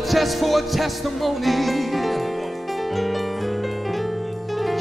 test for a testimony.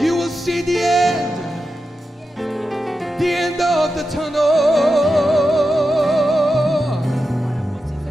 You will see the end, the end of the tunnel,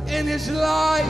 and His light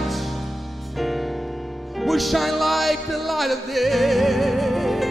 will shine like the light of day.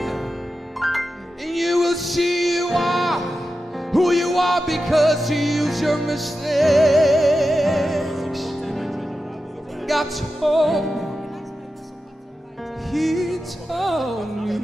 And you will see you are who you are because you use your mistakes. He told me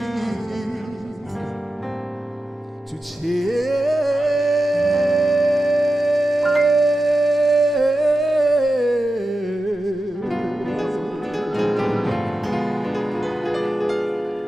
to tell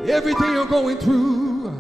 everything you're going through,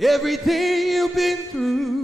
everything you've been through.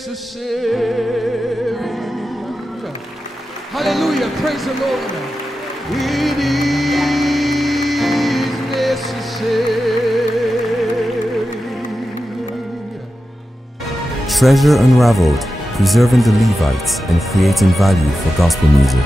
Necessary. Hallelujah. Praise the Lord. It is necessary. Treasure Unravelled, preserving the Levites and creating value for gospel music.